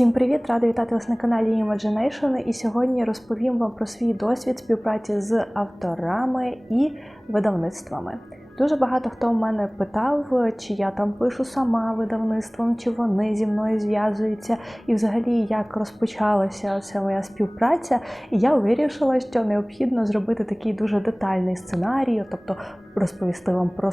Всім привіт! Рада вітати вас на каналі Imagination. І сьогодні розповім вам про свій досвід співпраці з авторами і видавництвами. Дуже багато хто в мене питав, чи я там пишу сама видавництвом, чи вони зі мною зв'язуються, і взагалі як розпочалася ця моя співпраця. І я вирішила, що необхідно зробити такий дуже детальний сценарій, тобто розповісти вам про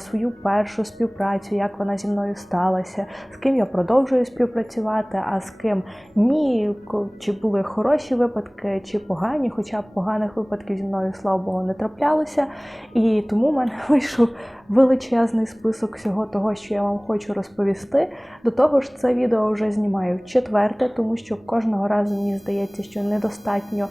свою першу співпрацю, як вона зі мною сталася, з ким я продовжую співпрацювати, а з ким ні, чи були хороші випадки, чи погані, хоча б поганих випадків зі мною, слава Богу, не траплялося. І тому в мене вийшов величезний список всього того, що я вам хочу розповісти. До того ж, це відео вже знімаю четверте, тому що кожного разу мені здається, що недостатньо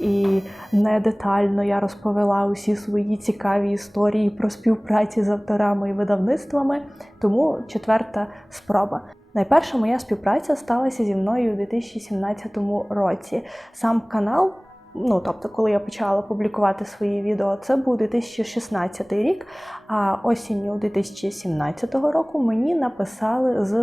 і не детально я розповіла усі свої цікаві історії про співпраці з авторами і видавництвами. Тому четверта спроба. Найперша моя співпраця сталася зі мною у 2017 році. Сам канал ну тобто, коли я почала публікувати свої відео, це був 2016 рік. А осінню 2017 року мені написали з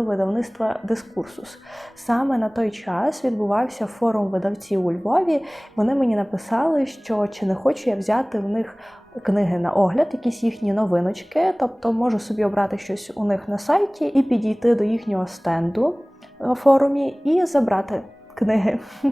видавництва Дискурсус. Саме на той час відбувався форум видавців у Львові. Вони мені написали, що чи не хочу я взяти в них. Книги на огляд, якісь їхні новиночки, тобто можу собі обрати щось у них на сайті і підійти до їхнього стенду на форумі і забрати книги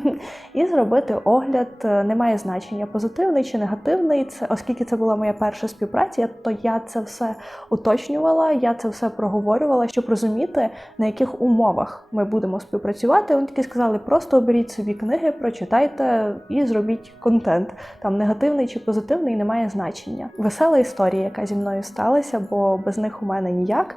і зробити огляд е, не має значення, позитивний чи негативний. Це оскільки це була моя перша співпраця, то я це все уточнювала, я це все проговорювала, щоб розуміти, на яких умовах ми будемо співпрацювати. Вони такі сказали: просто оберіть собі книги, прочитайте і зробіть контент. Там негативний чи позитивний не має значення. Весела історія, яка зі мною сталася, бо без них у мене ніяк.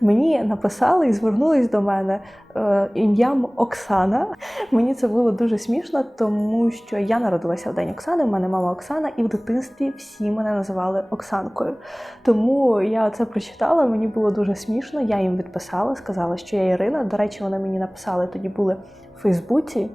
Мені написали і звернулись до мене е, ім'ям Оксана. Мені це було дуже смішно, тому що я народилася в день Оксани, в мене мама Оксана, і в дитинстві всі мене називали Оксанкою. Тому я це прочитала, мені було дуже смішно. Я їм відписала, сказала, що я Ірина. До речі, вони мені написали тоді були в Фейсбуці.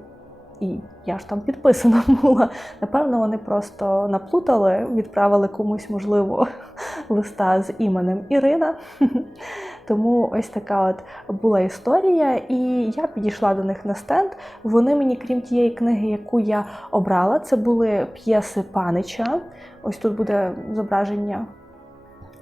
І я ж там підписана була. Напевно, вони просто наплутали, відправили комусь, можливо, листа з іменем Ірина. Тому ось така от була історія, і я підійшла до них на стенд. Вони мені, крім тієї книги, яку я обрала, це були п'єси панича. Ось тут буде зображення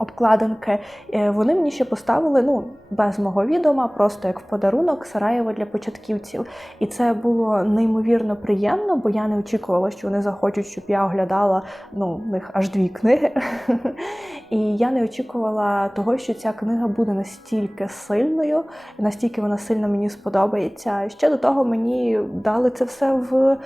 обкладинки. Е, вони мені ще поставили ну, без мого відома, просто як в подарунок Сараєво для початківців. І це було неймовірно приємно, бо я не очікувала, що вони захочуть, щоб я оглядала ну, в них аж дві книги. І я не очікувала того, що ця книга буде настільки сильною, настільки вона сильно мені сподобається. Ще до того мені дали це все в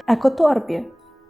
екоторбі.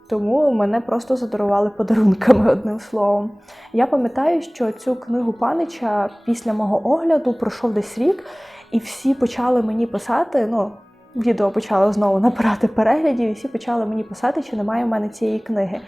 Тому мене просто задарували подарунками одним словом. Я пам'ятаю, що цю книгу панича після мого огляду пройшов десь рік, і всі почали мені писати. ну, Відео почало знову набирати переглядів, і всі почали мені писати, чи немає в мене цієї книги.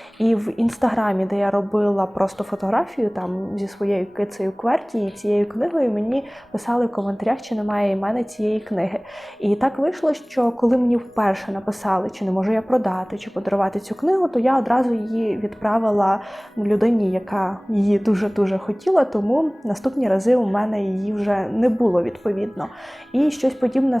І в інстаграмі, де я робила просто фотографію там зі своєю кицею кверті і цією книгою, мені писали в коментарях, чи немає в мене цієї книги. І так вийшло, що коли мені вперше написали, чи не можу я продати, чи подарувати цю книгу, то я одразу її відправила людині, яка її дуже дуже хотіла. Тому наступні рази у мене її вже не було відповідно. І щось подібне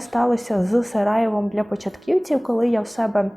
сталося з Сараєвом для початківців, коли я в себе.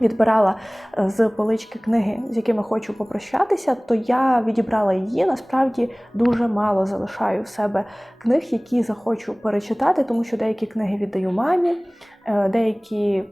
Відбирала е, з полички книги, з якими хочу попрощатися, то я відібрала її. Насправді дуже мало залишаю в себе книг, які захочу перечитати, тому що деякі книги віддаю мамі, е, деякі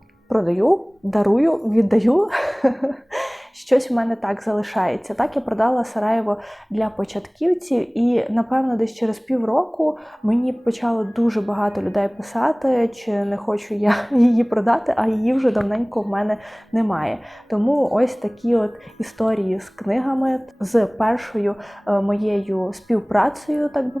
продаю, дарую, віддаю. щось в мене так залишається. Так я продала Сараєво для початківців, і напевно, десь через півроку мені почало дуже багато людей писати, чи не хочу я її продати, а її вже давненько в мене немає. Тому ось такі от історії з книгами, з першою е, моєю співпрацею, так би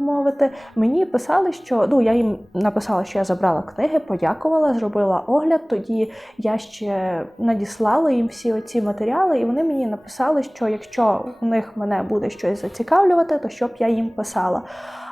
мовити, мені писали, що ну я їм написала, що я забрала книги, подякувала, зробила огляд. Тоді я ще надіслала їм всі оці матеріали і вони мені написали, що якщо у них мене буде щось зацікавлювати, то щоб я їм писала.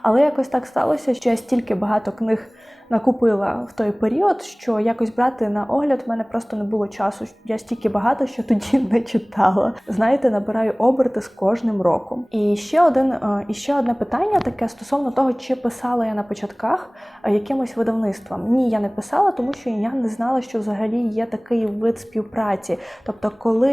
Але якось так сталося, що я стільки багато книг накупила в той період, що якось брати на огляд в мене просто не було часу. Я стільки багато, що тоді не читала. Знаєте, набираю оберти з кожним роком. І ще один е, і ще одне питання таке стосовно того, чи писала я на початках е, якимось видавництвам. Ні, я не писала, тому що я не знала, що взагалі є такий вид співпраці. Тобто, коли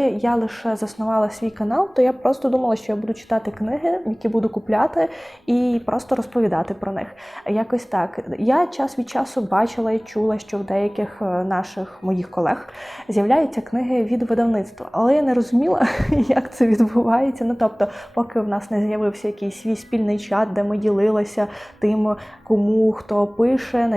я лише заснувала свій канал, то я просто думала, що я буду читати книги, які буду купляти, і просто розповідати про них. Якось так. Я час від часу бачила і чула, що в деяких е, наших моїх колег з'являються книги від видавництва, але я не розуміла, як це відбувається. Ну тобто, поки в нас не з'явився якийсь свій спільний чат, де ми ділилися тим, кому хто пише, на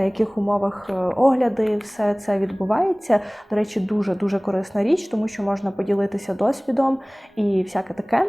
яких умовах е, огляди, все це відбувається. До речі, дуже дуже корисна річ, тому що можна поділитися досвідом і всяке таке.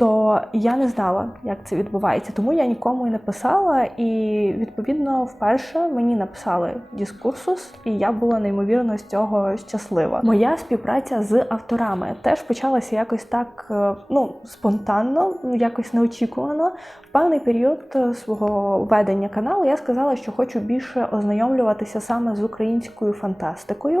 То я не знала, як це відбувається, тому я нікому і не писала. І відповідно, вперше мені написали дискурсус, і я була неймовірно з цього щаслива. Моя співпраця з авторами теж почалася якось так, е, ну спонтанно, якось неочікувано. В певний період е, свого ведення каналу я сказала, що хочу більше ознайомлюватися саме з українською фантастикою,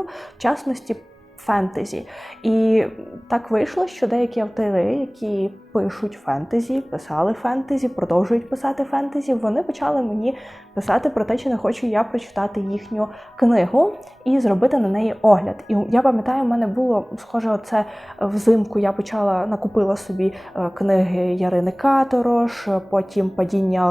в частності фентезі. І так вийшло, що деякі автори, які пишуть фентезі, писали фентезі, продовжують писати фентезі, вони почали мені писати про те, чи не хочу я прочитати їхню книгу і зробити на неї огляд. І я пам'ятаю, в мене було схоже, оце взимку я почала накупила собі е, книги Ярини Каторош, потім Падіння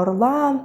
Орла.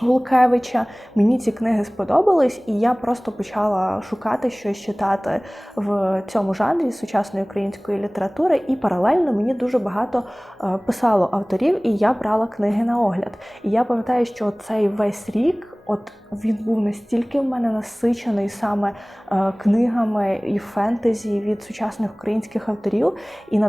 Гулкевича. Мені ці книги сподобались, і я просто почала шукати щось читати в цьому жанрі сучасної української літератури. І паралельно мені дуже багато е, писало авторів, і я брала книги на огляд. І я пам'ятаю, що цей весь рік. От він був настільки в мене насичений саме е, книгами і фентезі від сучасних українських авторів. І на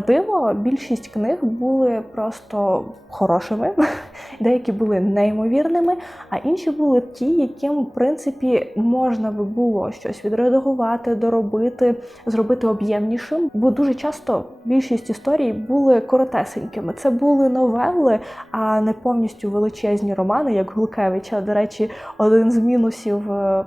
диво більшість книг були просто хорошими, деякі були неймовірними, а інші були ті, яким, в принципі, можна би було щось відредагувати, доробити, зробити об'ємнішим. Бо дуже часто більшість історій були коротесенькими. Це були новели, а не повністю величезні романи, як Гулкевича. До речі, один з мінусів е,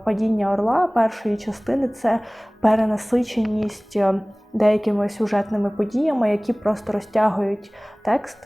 падіння орла першої частини це перенасиченість е, деякими сюжетними подіями, які просто розтягують текст.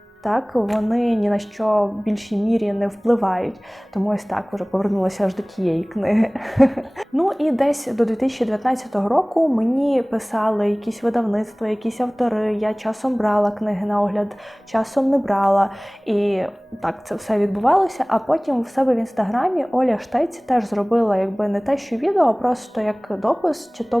Так, вони ні на що в більшій мірі не впливають. Тому ось так вже повернулася аж до тієї книги. Ну і десь до 2019 року мені писали якісь видавництва, якісь автори. Я часом брала книги на огляд, часом не брала. І так це все відбувалося. А потім в себе в інстаграмі Оля Штець теж зробила якби не те, що відео, а просто як допис, чи то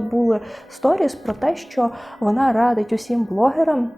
були сторіс про те, що вона радить усім блогерам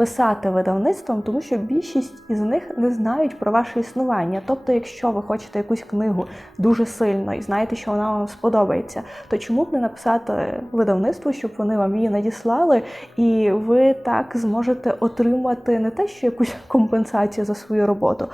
писати видавництвом, тому що більшість із них не знають про ваше існування. Тобто, якщо ви хочете якусь книгу дуже сильно і знаєте, що вона вам сподобається, то чому б не написати видавництву, щоб вони вам її надіслали, і ви так зможете отримати не те, що якусь компенсацію за свою роботу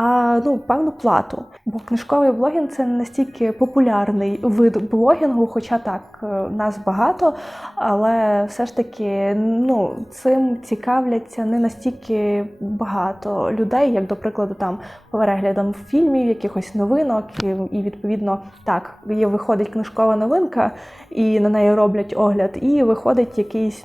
а ну певну плату. Бо книжковий блогінг це не настільки популярний вид блогінгу, хоча так е, нас багато, але все ж таки ну, цим цікавляться не настільки багато людей, як, до прикладу, там переглядом фільмів, якихось новинок, і відповідно так є виходить книжкова новинка, і на неї роблять огляд, і виходить якийсь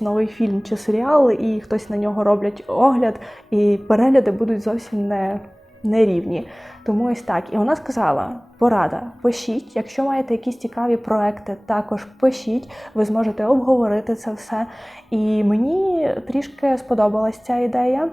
новий фільм чи серіал, і хтось на нього роблять огляд, і перегляди будуть зовсім не нерівні. Тому ось так. І вона сказала: порада, пишіть, якщо маєте якісь цікаві проекти, також пишіть, ви зможете обговорити це все. І мені трішки сподобалась ця ідея.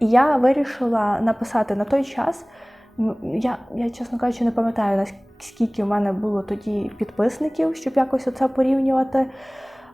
І я вирішила написати на той час. Я, я, чесно кажучи, не пам'ятаю, наскільки в мене було тоді підписників, щоб якось оце порівнювати.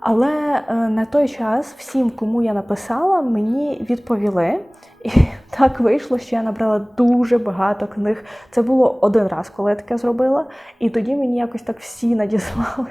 Але е, на той час всім, кому я написала, мені відповіли. І так вийшло, що я набрала дуже багато книг. Це було один раз, коли я таке зробила. І тоді мені якось так всі надіслали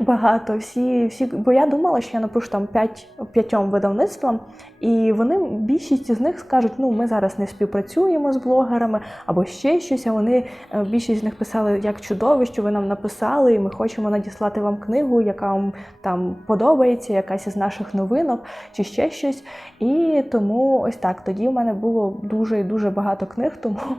багато. Всі, всі, бо я думала, що я напишу там п'ять п'ятьом видавництвам, і вони більшість з них скажуть, ну ми зараз не співпрацюємо з блогерами або ще щось. А вони е, більшість з них писали як чудово, що ви нам написали, і ми хочемо надіслати вам книгу, яка вам там подобається, якась із наших новинок чи ще щось. І тому ось так. Тоді в мене було дуже і дуже багато книг, тому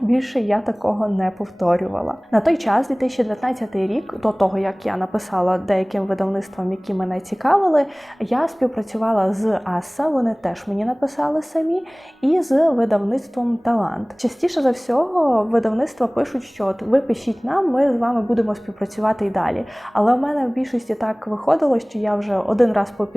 більше я такого не повторювала. На той час, 2019 рік, до того як я написала деяким видавництвам, які мене цікавили, я співпрацювала з Аса. Вони теж мені написали самі, і з видавництвом Талант. Частіше за всього, видавництва пишуть, що от ви пишіть нам, ми з вами будемо співпрацювати і далі. Але у мене в більшості так виходило, що я вже один раз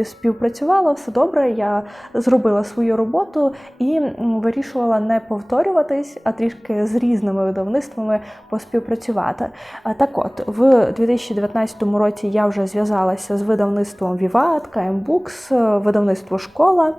співпрацювала, все добре. Я зробила свою роботу і вирішувала не повторюватись, а трішки з різними видавництвами поспівпрацювати. Так от, в 2019 році я вже зв'язалася з видавництвом Vivat, KM Books, видавництво школа.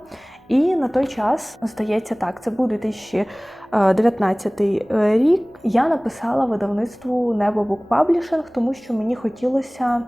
І на той час, здається, так, це був 2019 рік. Я написала видавництву Небо Book Publishing, тому що мені хотілося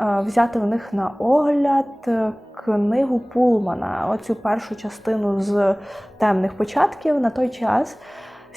взяти в них на огляд книгу Пулмана, оцю першу частину з темних початків на той час.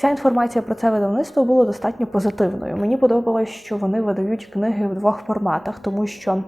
Вся інформація про це видавництво була достатньо позитивною. Мені подобалось, що вони видають книги в двох форматах, тому що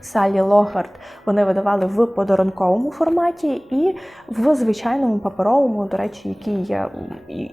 Салі Логард вони видавали в подарунковому форматі і в звичайному паперовому, до речі, який є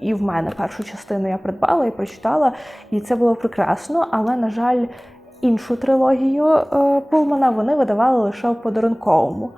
і в мене першу частину я придбала і прочитала, і це було прекрасно. Але, на жаль, іншу трилогію е, Пулмана вони видавали лише в подарунковому.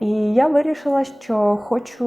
І я вирішила, що хочу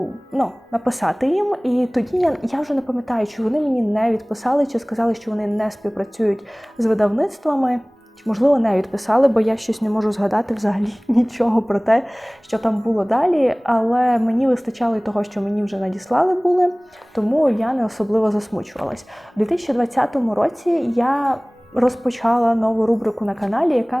ну, написати їм. І тоді я я вже не пам'ятаю, чи вони мені не відписали, чи сказали, що вони не співпрацюють з видавництвами. Чи, Можливо, не відписали, бо я щось не можу згадати взагалі нічого про те, що там було далі. Але мені вистачало і того, що мені вже надіслали були, тому я не особливо засмучувалась. У 2020 році я розпочала нову рубрику на каналі, яка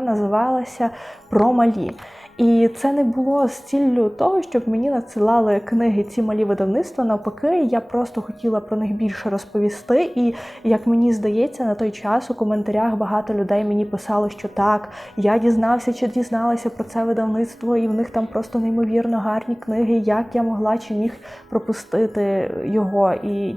називалася Про малі. І це не було з ціллю того, щоб мені надсилали книги ці малі видавництва. Навпаки, я просто хотіла про них більше розповісти. І як мені здається, на той час у коментарях багато людей мені писало, що так, я дізнався чи дізналася про це видавництво, і в них там просто неймовірно гарні книги. Як я могла чи міг пропустити його? І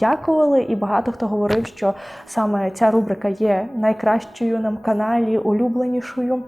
дякували. І багато хто говорив, що саме ця рубрика є найкращою на каналі, улюбленішою.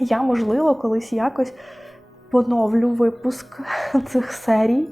Я, можливо, колись якось поновлю випуск цих серій,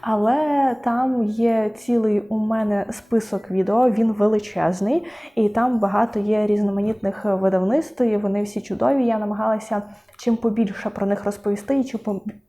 але там є цілий у мене список відео, він величезний, і там багато є різноманітних видавництв, і вони всі чудові. Я намагалася чим побільше про них розповісти,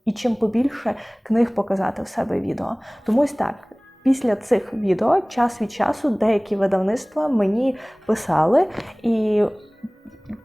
і чим побільше книг показати в себе відео. Тому ось так. Після цих відео час від часу деякі видавництва мені писали і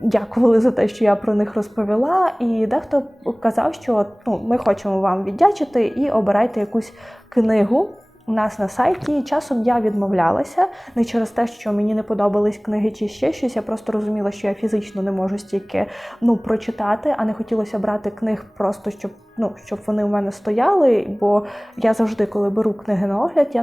дякували за те, що я про них розповіла. І дехто казав, що ну, ми хочемо вам віддячити і обирайте якусь книгу. У нас на сайті часом я відмовлялася не через те, що мені не подобались книги чи ще щось. Я просто розуміла, що я фізично не можу стільки ну прочитати, а не хотілося брати книг просто щоб ну щоб вони у мене стояли. Бо я завжди, коли беру книги на огляд, я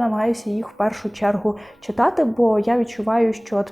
намагаюся їх в першу чергу читати, бо я відчуваю, що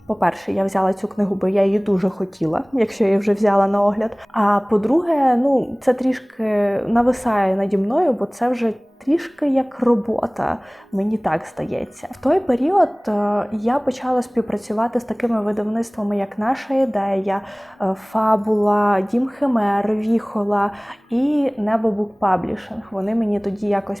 по-перше, я взяла цю книгу, бо я її дуже хотіла, якщо я вже взяла на огляд. А по-друге, ну це трішки нависає наді мною, бо це вже трішки як робота, мені так здається. В той період е, я почала співпрацювати з такими видавництвами, як наша ідея, е, Фабула, Дім Химер, Віхола і Небо Бук Паблішинг. Вони мені тоді якось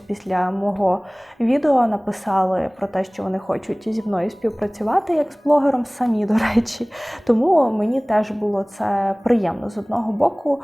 після мого відео написали про те, що вони хочуть зі мною співпрацювати як з блогером, самі до речі. Тому мені теж було це приємно з одного боку.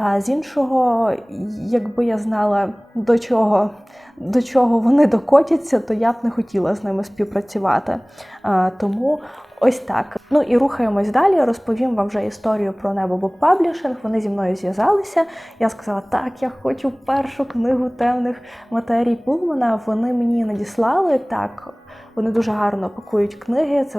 А з іншого, якби я знала, до чого до чого вони докотяться, то я б не хотіла з ними співпрацювати. А, Тому ось так. Ну і рухаємось далі. Розповім вам вже історію про небо Book Publishing. Вони зі мною зв'язалися. Я сказала, так, я хочу першу книгу темних матерій Пулмана. Вони мені надіслали так. Вони дуже гарно пакують книги, це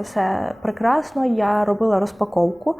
все прекрасно. Я робила розпаковку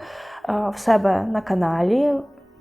в себе на каналі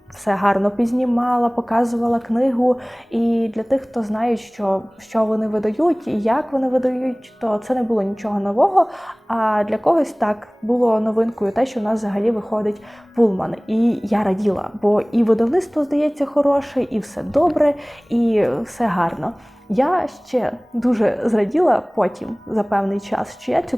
все гарно пізнімала, показувала книгу. І для тих, хто знає, що, що вони видають і як вони видають, то це не було нічого нового. А для когось так було новинкою те, що в нас взагалі виходить пулман. І я раділа, бо і видавництво здається хороше, і все добре, і все гарно. Я ще дуже зраділа потім за певний час, що я цю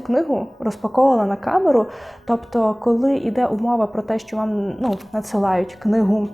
книгу розпаковувала на камеру. Тобто, коли йде умова про те, що вам ну, надсилають книгу.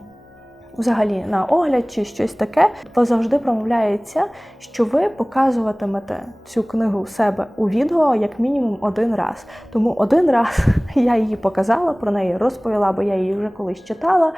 Взагалі на огляд чи щось таке, то завжди промовляється, що ви показуватимете цю книгу в себе у відео як мінімум один раз. Тому один раз я її показала, про неї розповіла, бо я її вже колись читала.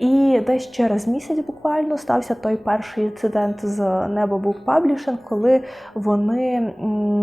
І десь через місяць буквально стався той перший інцидент з Небо Book Publishing, коли вони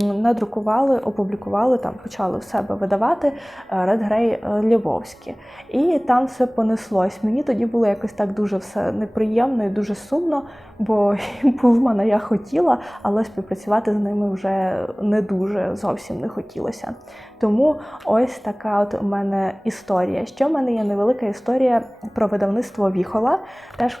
надрукували, опублікували там, почали в себе видавати Red Грей Львовські. І там все понеслось. Мені тоді було якось так дуже все неприємно і дуже сумно, бо Пулмана я хотіла, але співпрацювати з ними вже не дуже зовсім не хотілося. Тому ось така от у мене історія. Ще в мене є невелика історія про видавництво Віхола. Теж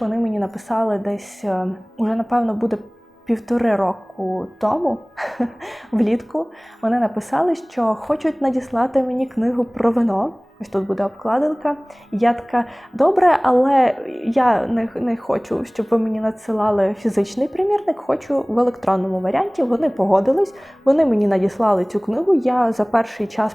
вони мені написали десь е, уже, напевно, буде. Півтори року тому, влітку, вони написали, що хочуть надіслати мені книгу про вино. Ось тут буде обкладинка. Я така, добре, але я не не хочу, щоб ви мені надсилали фізичний примірник, хочу в електронному варіанті. Вони погодились, вони мені надіслали цю книгу. Я за перший час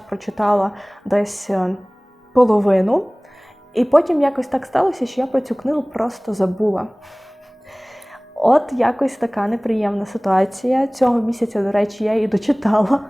прочитала десь е, половину, і потім якось так сталося, що я про цю книгу просто забула. От якось така неприємна ситуація. Цього місяця, до речі, я її дочитала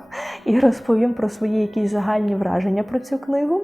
і розповім про свої якісь загальні враження про цю книгу.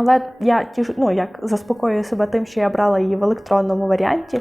Але я ті ну, як заспокоюю себе тим, що я брала її в електронному варіанті.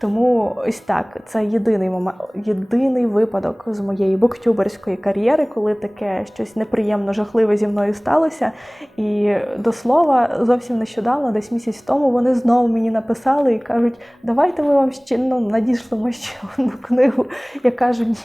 Тому ось так, це єдиний момент, єдиний випадок з моєї буктюберської кар'єри, коли таке щось неприємно жахливе зі мною сталося. І до слова, зовсім нещодавно, десь місяць тому, вони знову мені написали і кажуть, давайте ми вам ще ну, надішлемо ще одну книгу. Я кажу, ні,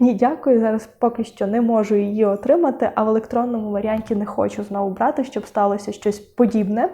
ні, дякую. Зараз поки що не можу її отримати, а в електронному варіанті не хочу знову брати, щоб сталося щось подібне.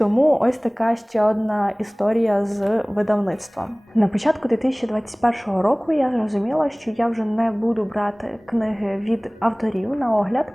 Тому ось така ще одна історія з видавництвом. На початку 2021 року я зрозуміла, що я вже не буду брати книги від авторів на огляд,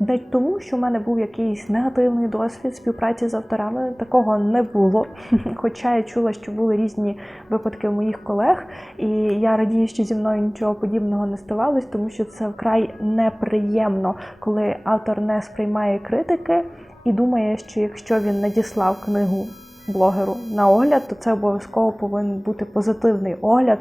не тому, що в мене був якийсь негативний досвід співпраці з авторами. Такого не було. Хоча я чула, що були різні випадки у моїх колег, і я радію, що зі мною нічого подібного не ставалось, тому що це вкрай неприємно, коли автор не сприймає критики і думає, що якщо він надіслав книгу блогеру на огляд, то це обов'язково повинен бути позитивний огляд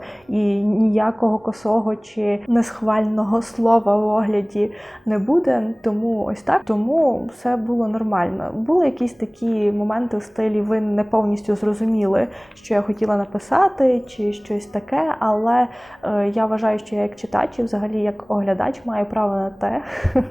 і ніякого косого чи несхвального слова в огляді не буде. Тому ось так. Тому все було нормально. Були якісь такі моменти в стилі, ви не повністю зрозуміли, що я хотіла написати, чи щось таке. Але е, я вважаю, що я як читач, і взагалі як оглядач, маю право на те,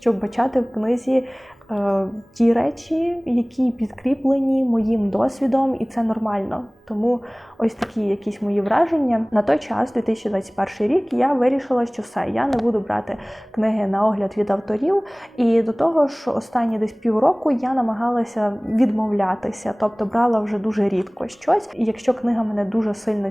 щоб бачати в книзі. Е, ті речі, які підкріплені моїм досвідом, і це нормально. Тому ось такі якісь мої враження. На той час, 2021 рік, я вирішила, що все, я не буду брати книги на огляд від авторів. І до того ж, останні десь півроку я намагалася відмовлятися, тобто брала вже дуже рідко щось, якщо книга мене дуже сильно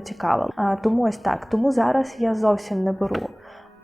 цікавила. Тому ось так. Тому зараз я зовсім не беру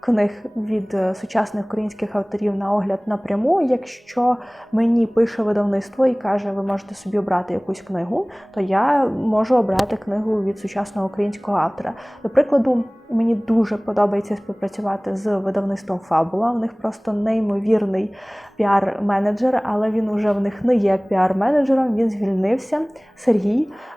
книг від е, сучасних українських авторів на огляд напряму. Якщо мені пише видавництво і каже, ви можете собі обрати якусь книгу, то я можу обрати книгу від сучасного українського автора. До прикладу, мені дуже подобається співпрацювати з видавництвом Фабула. У них просто неймовірний піар-менеджер, але він уже в них не є піар-менеджером. Він звільнився. Сергій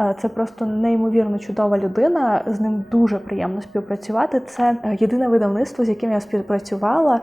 е, це просто неймовірно чудова людина. З ним дуже приємно співпрацювати. Це е, єдине видавництво, з яким я співпрацювала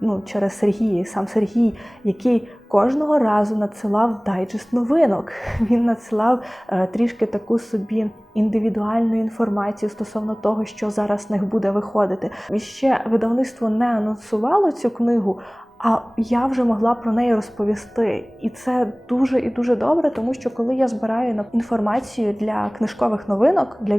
ну, через Сергій, сам Сергій, який кожного разу надсилав дайджест новинок. Він надсилав е, трішки таку собі індивідуальну інформацію стосовно того, що зараз в них буде виходити. І ще видавництво не анонсувало цю книгу. А я вже могла про неї розповісти. І це дуже і дуже добре, тому що коли я збираю інформацію для книжкових новинок, для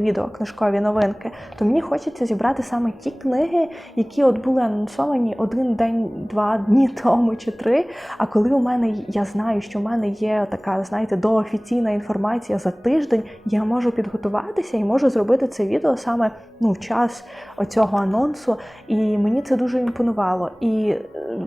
відео книжкові новинки, то мені хочеться зібрати саме ті книги, які от були анонсовані один день, два дні тому чи три. А коли у мене я знаю, що в мене є така, знаєте, доофіційна інформація за тиждень, я можу підготуватися і можу зробити це відео саме ну, в час оцього анонсу. І мені це дуже імпонувало. І е,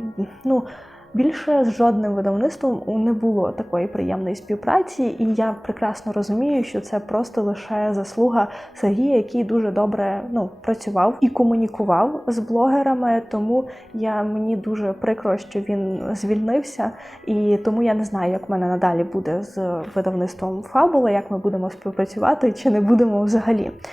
ну. Більше з жодним видавництвом не було такої приємної співпраці, і я прекрасно розумію, що це просто лише заслуга Сергія, який дуже добре ну, працював і комунікував з блогерами. Тому я мені дуже прикро, що він звільнився, і тому я не знаю, як в мене надалі буде з видавництвом Фабула, як ми будемо співпрацювати чи не будемо взагалі.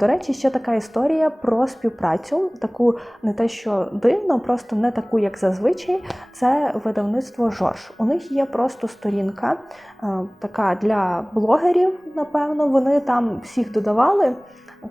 До речі, ще така історія про співпрацю, таку не те, що дивно, просто не таку, як зазвичай. Це видавництво Жорж. У них є просто сторінка, е, така для блогерів, напевно. Вони там всіх додавали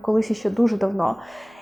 колись ще дуже давно.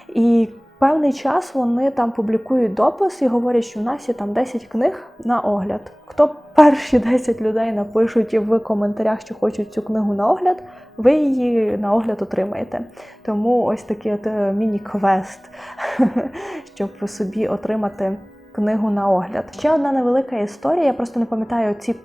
І певний час вони там публікують допис і говорять, що в нас є там 10 книг на огляд. Хто перші 10 людей напишуть в коментарях, що хочуть цю книгу на огляд, ви її на огляд отримаєте. Тому ось такий от е, міні-квест, щоб собі отримати книгу на огляд. Ще одна невелика історія, я просто не пам'ятаю ці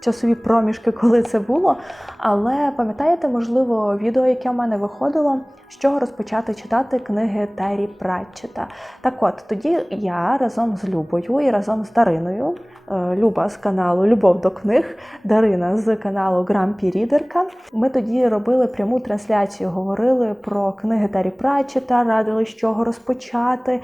часові проміжки, коли це було. Але пам'ятаєте, можливо, відео, яке в мене виходило, з чого розпочати читати книги Террі Пратчета. Так от, тоді я разом з Любою і разом з Дариною, Люба з каналу Любов до книг, Дарина з каналу Грампі Рідерка. Ми тоді робили пряму трансляцію, говорили про книги Тарі Прачета, радили, з чого розпочати,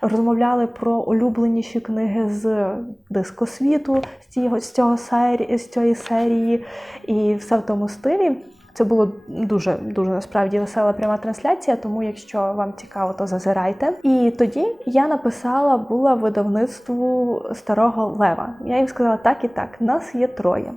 розмовляли про улюбленіші книги з дискосвіту, з цього, з цього серії, з цієї серії, і все в тому стилі. Це було дуже дуже насправді весела пряма трансляція. Тому, якщо вам цікаво, то зазирайте. І тоді я написала була видавництву старого лева. Я їм сказала, так і так, нас є троє,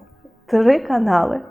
три канали.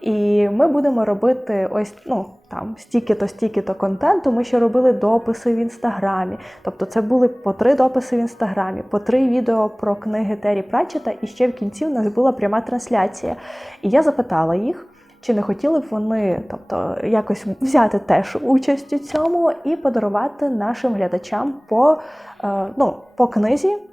І ми будемо робити ось ну там стільки-то, стільки-то контенту. Ми ще робили дописи в інстаграмі. Тобто, це були по три дописи в інстаграмі, по три відео про книги Террі Пратчета, і ще в кінці в нас була пряма трансляція. І я запитала їх. Чи не хотіли б вони, тобто, якось взяти теж участь у цьому і подарувати нашим глядачам по, е, ну, по книзі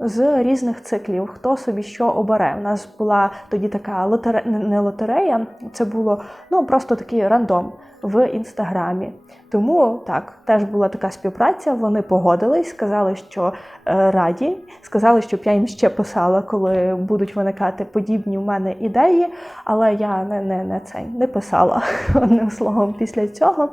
з різних циклів, хто собі що обере. У нас була тоді така лотере... не лотерея, це було ну, просто такий рандом в інстаграмі. Тому так, теж була така співпраця. Вони погодились, сказали, що е, раді, сказали, щоб я їм ще писала, коли будуть виникати подібні в мене ідеї. Але я не не, не це не писала одним словом після цього.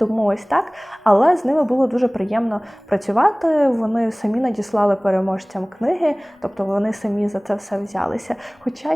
Тому ось так. Але з ними було дуже приємно працювати. Вони самі надіслали переможцям книги, тобто вони самі за це все взялися. Хоча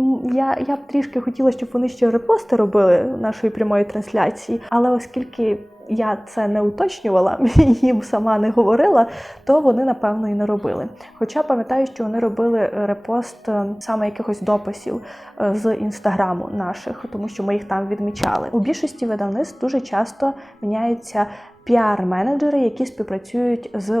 я я б трішки хотіла, щоб вони ще репости робили нашої прямої трансляції, але оскільки я це не уточнювала, їм сама не говорила, то вони напевно і не робили. Хоча пам'ятаю, що вони робили репост е, саме якихось дописів е, з інстаграму наших, тому що ми їх там відмічали. У більшості видавництв дуже часто міняються. Піар-менеджери, які співпрацюють з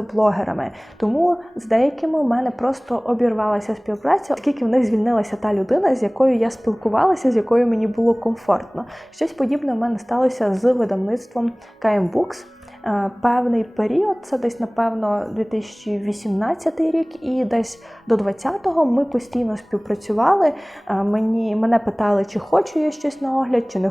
блогерами. Тому з деякими в мене просто обірвалася співпраця, оскільки в них звільнилася та людина, з якою я спілкувалася, з якою мені було комфортно. Щось подібне в мене сталося з видавництвом KM Books. Е, Певний період, це десь, напевно, 2018 рік, і десь до 20-го ми постійно співпрацювали. Е, Мені мене питали, чи хочу я щось на огляд, чи не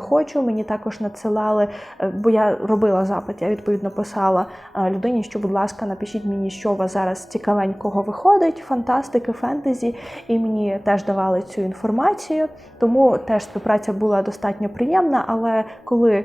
хочу. Мені також надсилали, е, бо я робила запит, я відповідно писала людині, що, будь ласка, напишіть мені, що у вас зараз цікавенького виходить, фантастики, фентезі, і мені теж давали цю інформацію. Тому теж співпраця була достатньо приємна, але коли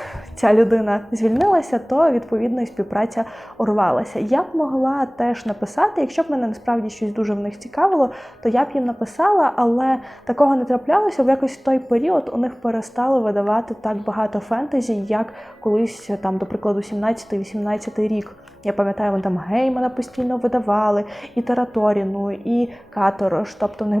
ця людина звільнилася, то відповідно і співпраця урвалася. Я б могла теж написати, якщо б мене насправді щось дуже в них цікавило, то я б їм написала, але такого не траплялося, бо якось в той період у них перестали видавати так багато фентезі, як колись там, до прикладу, 17-18 рік. Я пам'ятаю, вони там Геймана постійно видавали, і Тараторіну, і Каторош. Тобто в них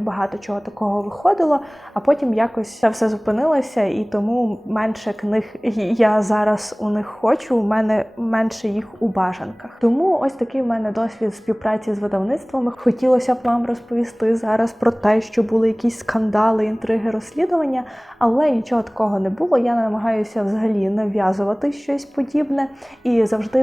багато чого такого виходило, а потім якось це все зупинилося, і тому менше книг я зараз у них хочу. У мене менше їх у бажанках. Тому ось такий в мене досвід співпраці з видавництвами. Хотілося б вам розповісти зараз про те, що були якісь скандали, інтриги, розслідування, але нічого такого не було. Я намагаюся взагалі нав'язувати щось подібне і завжди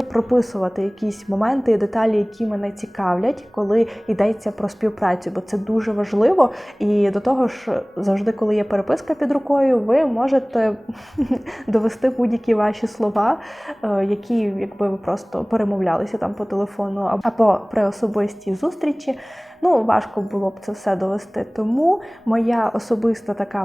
прописувати якісь моменти і деталі, які мене цікавлять, коли йдеться про співпрацю, бо це дуже важливо. І до того ж, завжди, коли є переписка під рукою, ви можете довести будь-які ваші слова, е, які якби ви просто перемовлялися там по телефону або при особистій зустрічі. Ну, важко було б це все довести. Тому моя особиста така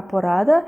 порада.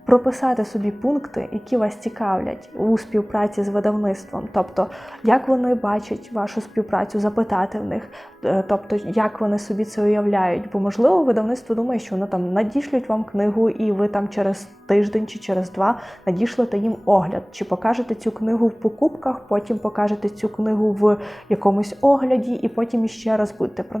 Прописати собі пункти, які вас цікавлять у співпраці з видавництвом, тобто як вони бачать вашу співпрацю, запитати в них, е, тобто як вони собі це уявляють. Бо можливо, видавництво думає, що воно там надішлють вам книгу, і ви там через тиждень чи через два надішлете їм огляд, чи покажете цю книгу в покупках, потім покажете цю книгу в якомусь огляді, і потім іще раз будете про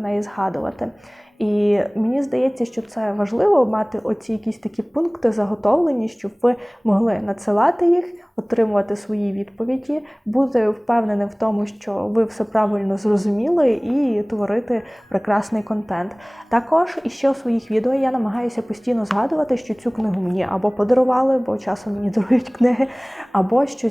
неї згадувати. І мені здається, що це важливо мати оці якісь такі пункти заготовлені, щоб ви могли надсилати їх, отримувати свої відповіді, бути впевненим в тому, що ви все правильно зрозуміли, і творити прекрасний контент. Також іще у своїх відео я намагаюся постійно згадувати, що цю книгу мені або подарували, бо часом мені дарують книги, або що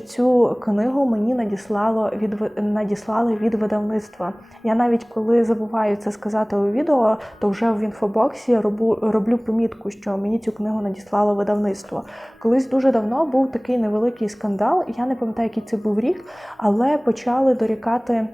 цю книгу мені надіслало від надіслали від видавництва. Я навіть коли забуваю це сказати у відео то вже в інфобоксі роблю, роблю помітку, що мені цю книгу надіслало видавництво. Колись дуже давно був такий невеликий скандал, я не пам'ятаю, який це був рік, але почали дорікати.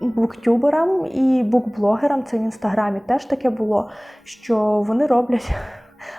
Буктюберам і букблогерам це в інстаграмі теж таке було, що вони роблять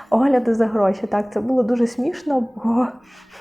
огляди за гроші. Так, це було дуже смішно, бо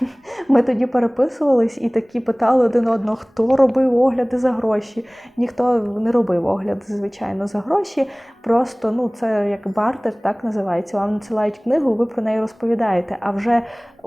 ми тоді переписувались і такі питали один одного, хто робив огляди за гроші. Ніхто не робив огляди, звичайно, за гроші. Просто ну, це як бартер, так називається. Вам надсилають книгу, ви про неї розповідаєте. А вже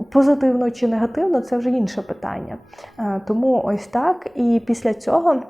позитивно чи негативно це вже інше питання. Е, тому ось так. І після цього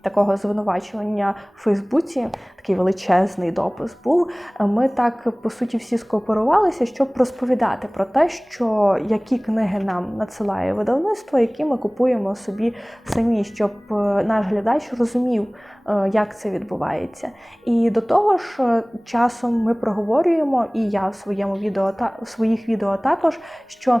такого звинувачування в Фейсбуці, такий величезний допис був. Ми так по суті всі скооперувалися, щоб розповідати про те, що які книги нам надсилає видавництво, які ми купуємо собі самі, щоб е, наш глядач розумів, е, як це відбувається. І до того ж, е, часом ми проговорюємо, і я в своєму відео та в своїх відео також, що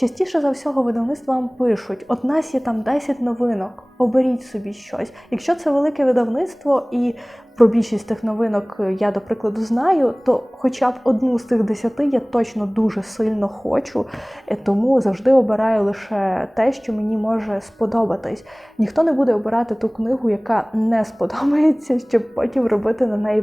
Частіше за всього видавництва вам пишуть: от нас є там 10 новинок, оберіть собі щось. Якщо це велике видавництво і про більшість тих новинок я, до прикладу, знаю, то хоча б одну з тих десяти я точно дуже сильно хочу, е, тому завжди обираю лише те, що мені може сподобатись. Ніхто не буде обирати ту книгу, яка не сподобається, щоб потім робити на неї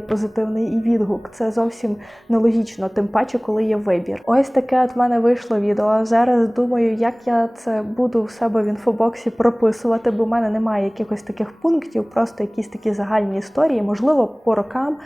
позитивний відгук. Це зовсім нелогічно, тим паче, коли є вибір. Ось таке от мене вийшло відео. Зараз думаю, як я це буду в себе в інфобоксі прописувати, бо в мене немає якихось таких пунктів, просто якісь такі загальні історії. Можливо, по рокам,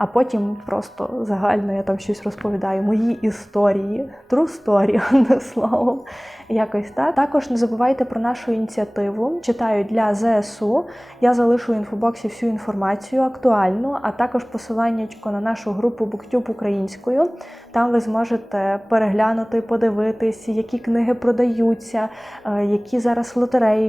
а потім просто загально я там щось розповідаю. Мої історії, true story, одним словом. Якось так. Також не забувайте про нашу ініціативу. Читаю для ЗСУ. Я залишу в інфобоксі всю інформацію актуальну, а також посилання на нашу групу BookTube українською. Там ви зможете переглянути, подивитись, які книги продаються, е, які зараз лотереї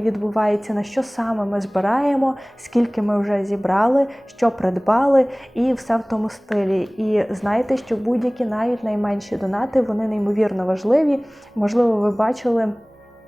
відбуваються, на що саме ми збираємо, скільки ми вже зібрали, що придбали, і все в тому стилі. І знайте, що будь-які навіть найменші донати вони неймовірно важливі. Можливо, ви бачили.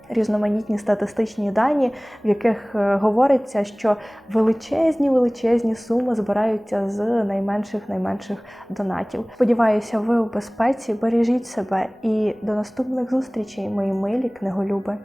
Різноманітні статистичні дані, в яких е, говориться, що величезні величезні суми збираються з найменших найменших донатів. Сподіваюся, ви у безпеці бережіть себе і до наступних зустрічей, мої милі книголюби.